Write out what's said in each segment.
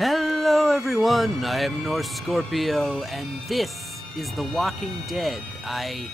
Hello, everyone. I am Norse Scorpio, and this is The Walking Dead. I,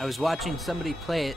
I was watching somebody play it,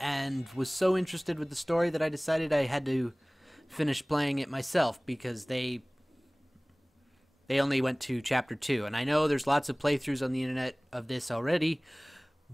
and was so interested with the story that I decided I had to finish playing it myself because they, they only went to chapter two, and I know there's lots of playthroughs on the internet of this already,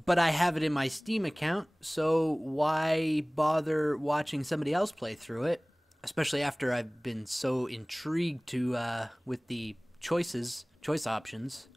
but I have it in my Steam account, so why bother watching somebody else play through it? Especially after I've been so intrigued to uh, with the choices, choice options,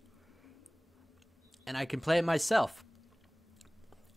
and I can play it myself.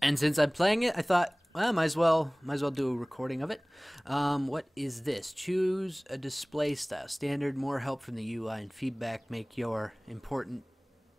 And since I'm playing it, I thought, well, might as well, might as well do a recording of it. Um, what is this? Choose a display style. Standard, more help from the UI and feedback. Make your important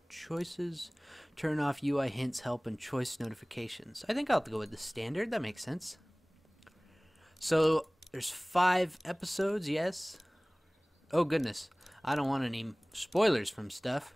choices. Turn off UI hints, help, and choice notifications. I think I'll have to go with the standard. That makes sense. So there's five episodes, yes. Oh goodness, I don't want any spoilers from stuff.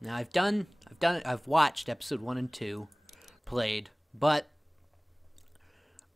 Now I've done, I've done, I've watched episode one and two, played, but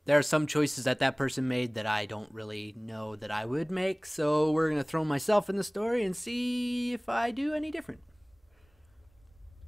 there are some choices that that person made that I don't really know that I would make. So we're gonna throw myself in the story and see if I do any different.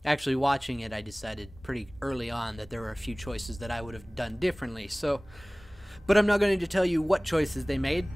Actually, watching it, I decided pretty early on that there were a few choices that I would have done differently. So but I'm not going to tell you what choices they made.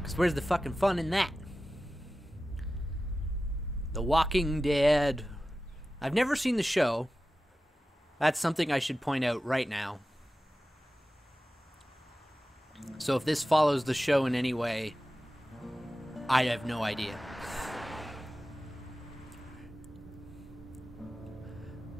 Because where's the fucking fun in that? The Walking Dead. I've never seen the show. That's something I should point out right now. So if this follows the show in any way, I have no idea.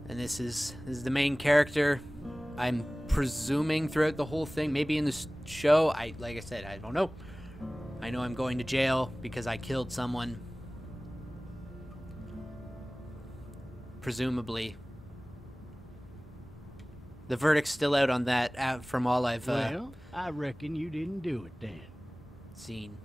And this is this is the main character. I'm presuming throughout the whole thing. Maybe in the show, I like I said, I don't know. I know I'm going to jail because I killed someone. Presumably. The verdict's still out on that uh, from all I've uh, Well, I reckon you didn't do it then. seen.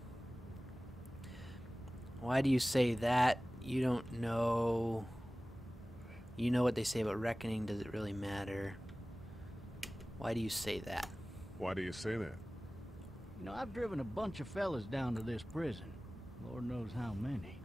Why do you say that? You don't know. You know what they say about reckoning. Does it really matter? Why do you say that? Why do you say that? You know, I've driven a bunch of fellas down to this prison. Lord knows how many.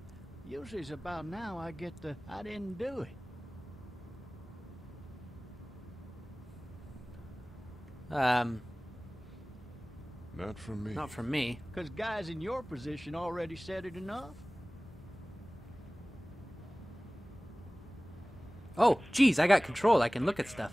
Usually it's about now I get the, I didn't do it. Um, Not from me. not from me. Because guys in your position already said it enough. Oh, geez, I got control. I can look at stuff.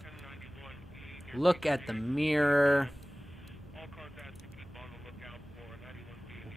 Look at the mirror.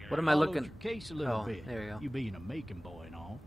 What am I looking? your case a little Oh, bit. there we go. You being a Macon boy and all.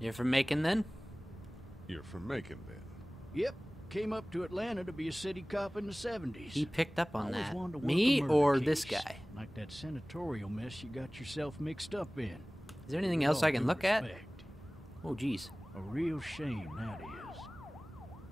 You're from Macon then? You're from Macon then. Yep. Came up to Atlanta to be a city cop in the 70s. He picked up on Always that. wanted to work Me or case, this guy? Like that senatorial mess you got yourself mixed up in. Is there anything With else I can due look at? Oh, geez. A real shame, that is.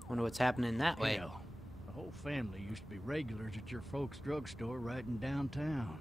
Wonder what's happening that way. Hell, the whole family used to be regulars at your folks' drugstore right in downtown.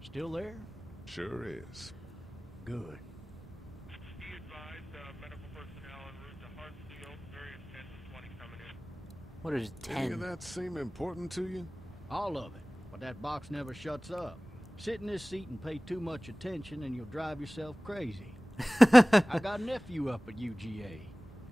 Still there? Sure is. Good. Be advised, uh, medical personnel en route to Hartsfield, various 10 to 20 coming in. What is Any of that seem important to you? All of it. But that box never shuts up. Sit in this seat and pay too much attention and you'll drive yourself crazy. I got a nephew up at UGA.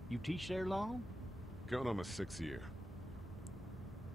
You teach there long? Going on my sixth year.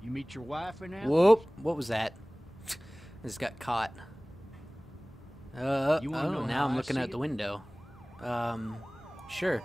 You meet your wife in there? Whoop! What was that? This got caught. Uh, You oh, know now I'm I looking out it? the window. Um, sure.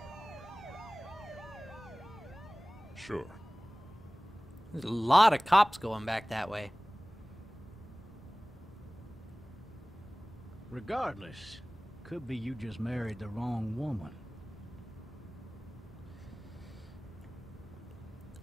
Sure. There's a lot of cops going back that way. Regardless, could be you just married the wrong woman.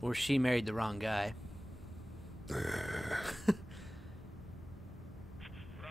Or she married the wrong guy.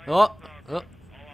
oh, oh,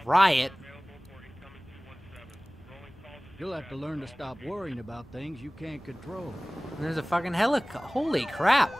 riot. Available for incoming 217. Rolling calls to You'll have to learn to stop worrying about things you can't control. There's a fucking helicopter. Holy crap.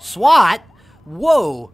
SWAT? Whoa.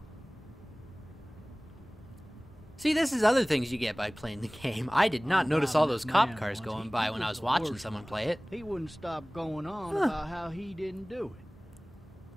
See, this is other things you get by playing the game. I did not I'm notice all those cop cars going by when I was was watching someone play it. He wouldn't stop going on Huh. about how he didn't do it.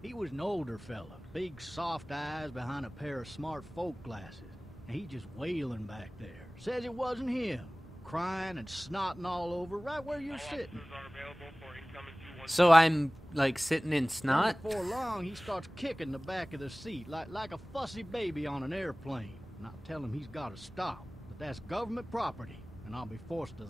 He was an older fella, big soft eyes behind a pair of smart folk glasses. And he just wailing back there. Says it wasn't him. Crying and snotting all over right where you're sitting. officers are available for incoming 212. So I'm like sitting in Then snot? Before long, he starts kicking the back of the seat like, like a fussy baby on an airplane. And I tell him he's got to stop, but that's government property, and I'll be forced to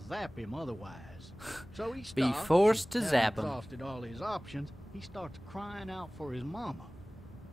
zap him otherwise. So he Be forced to zap him. Exhausted all his options. He starts crying out for his mama.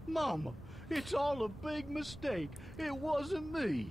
Mama, it's all a big mistake. It wasn't me.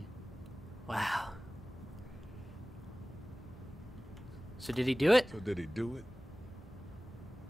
Wow. So did he do it? So did he do it?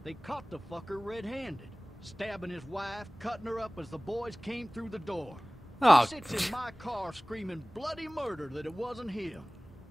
They caught the fucker red-handed, stabbing his wife, cutting her up as the boys came through the door. Oh, He sits in my car screaming bloody murder that it wasn't him.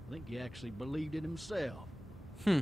I think he actually believed it himself. Hmm.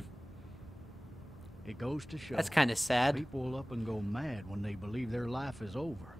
It goes to show. that's kind of sad. People will up and go mad when they believe their life is over.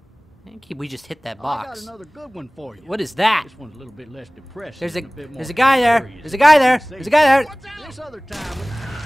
I think we just hit that Oh, I got box. another good one for you. What is that? This one's a little bit less depressing. There's a more there's a guy there. There's a guy there. There's a guy there. This other time,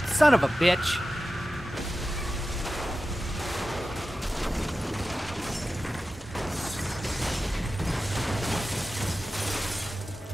Son of a bitch.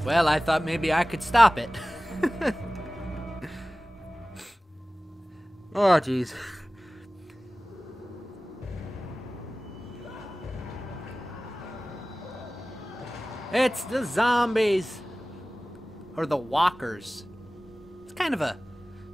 Well, I thought maybe I could stop it. oh, jeez. It's the zombies. Or the walkers. It's kind of a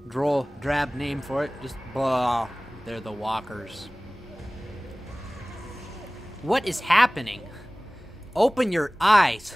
droll, drab name for it. Just blah. They're the walkers. What is happening? Open your eyes.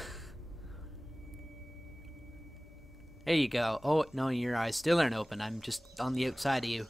There you go. Oh, no, your eyes still aren't open. I'm just on the outside of you.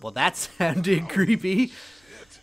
Well, that sounded creepy. Shit.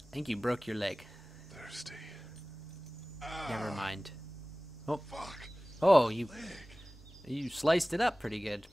I think you broke your leg. Thirsty. Never mind. Oh. Fuck. Oh, you Leg. you sliced it up pretty good.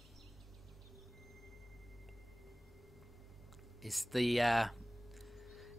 It's the uh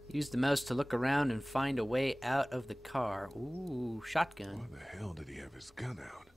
use the mouse to look around and find a way out of the car. Ooh, shotgun. Why the hell did he have his gun out?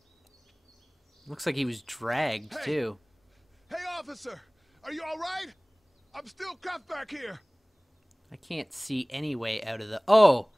Looks like he was dragged Hey. too. Hey, officer! Are you all right? I'm still cuffed back here. I can't see any way out of the Oh,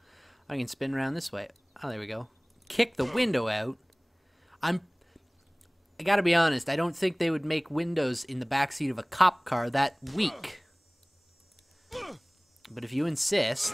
I can spin around this way. Oh, there we go. Kick the window out. I'm I got to be honest, I don't think they would make windows in the backseat of a cop car that weak. But if you insist,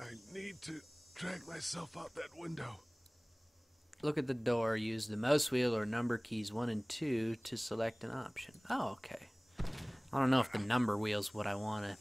I need to drag myself out that window. look at the door, use the mouse wheel or number keys 1 and 2 to select an option. Oh, okay. I don't know if the number wheel's what I want to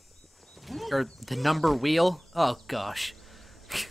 or the number wheel? Oh gosh.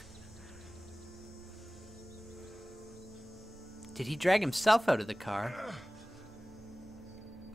Did he drag himself out of the car?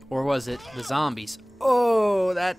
Or was it the zombies? Oh, that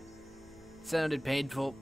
sounded painful.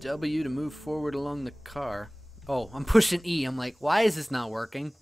W to move forward along the car. Oh, I'm pushing E. I'm like, why is this not working?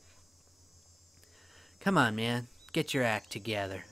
Come on, man. Get your act together.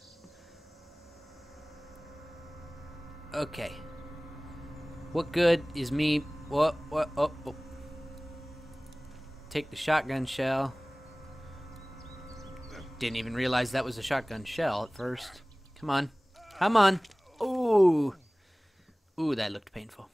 Okay. What good is me? What? What? Oh, oh. Take the shotgun shell. Didn't even realize that was a shotgun shell at first. Come on. Come on. Ooh. Ooh, that looked painful.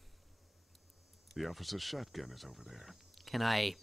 The officer's shotgun is over there. Can I.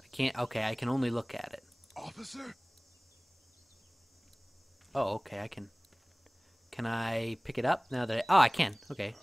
I can't. Okay, I can only look at it. Officer? Oh, okay, I can. Can I pick it up now that I. Oh, I can. Okay.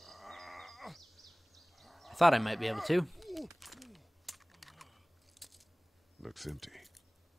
I thought I might be able to. Looks empty.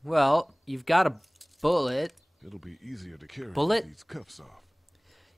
Well, you've got a bullet. It'll be easier to carry Bullet? these cuffs off.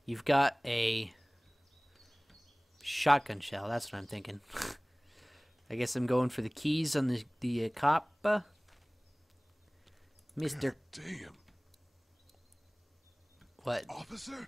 You've got a shotgun shell. That's what I'm thinking. I guess I'm going for the keys on the the uh, cop, uh, Mister. Damn. What? Officer?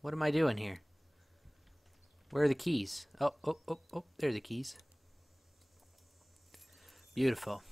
What am I doing here? Where are the keys? Oh, oh, oh, oh, there are the keys. Beautiful.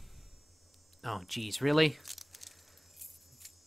Oh, jeez, really?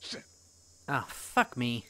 Shit. Oh, fuck me.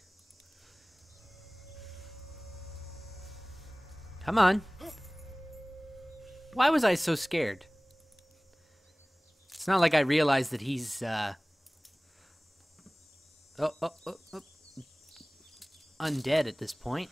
Come on. Why was I so scared? It's not like I realized that he's, uh... Oh, oh, oh, oh. Undead at this point.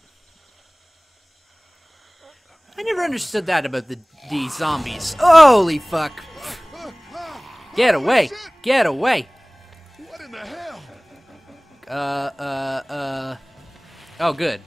I never understood that about the the zombies. Holy fuck! Get away! Get away! What in the hell? Uh, uh, uh. Oh, good.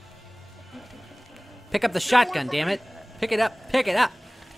Pick up the shotgun, damn it! Pick it up! Pick it up!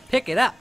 Pick it up!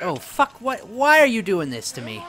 Oh fuck! What? Why are you doing this to me?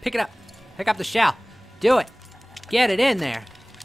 Pick it up! Pick up the shell! Do it! Get it in there!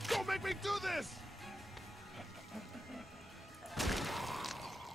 Don't make me do this!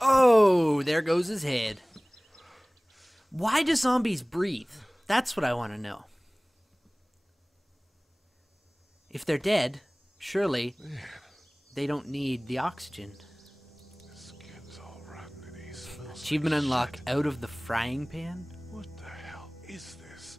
Oh, there goes his head. Why do zombies breathe? That's what I want to know. If they're dead, surely they don't need the oxygen. His skin's all rotten and he smells Achievement like unlock shit. out of the frying pan? What the hell is this?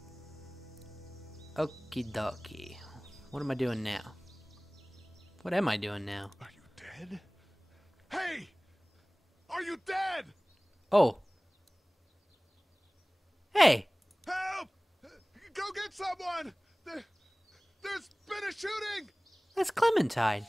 Okie dokie. What am I doing now? What am I doing now? Are you dead? Hey! Are you dead? Oh. Hey! Help! Go get someone! There, there's been a shooting! That's Clementine.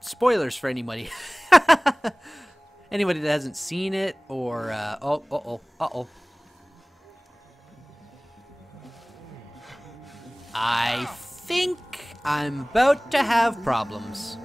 Spoilers for anybody. anybody that hasn't seen it or uh oh uh oh uh oh. I think I'm about to have problems.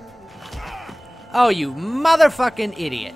Oh, you motherfucking idiot.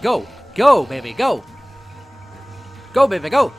Go, go, baby, go. Go, baby, go.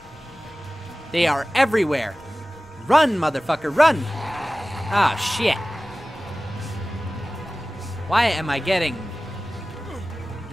They are everywhere. Run, motherfucker, run. Ah, shit. Why am I getting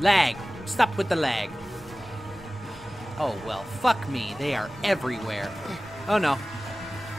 lag? Stop with the lag. Oh, well, fuck me. They are everywhere. Oh, no.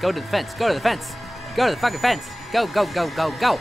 Go to the fence. Go to the fence. Go to the fucking fence. Go, go, go, go, go.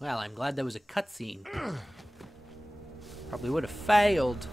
Well, I'm glad that was a cutscene. Probably would have failed.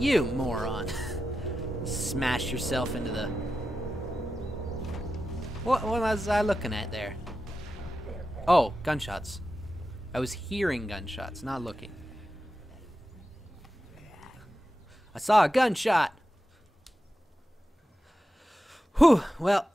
You moron. Smash yourself into the. What, what was I looking at there? Oh, gunshots. I was hearing gunshots, not looking. I saw a gunshot! Whew, well,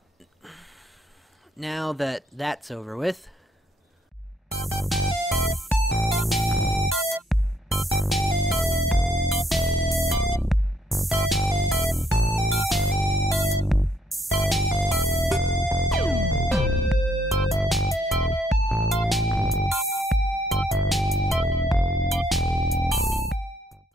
now that that's over with,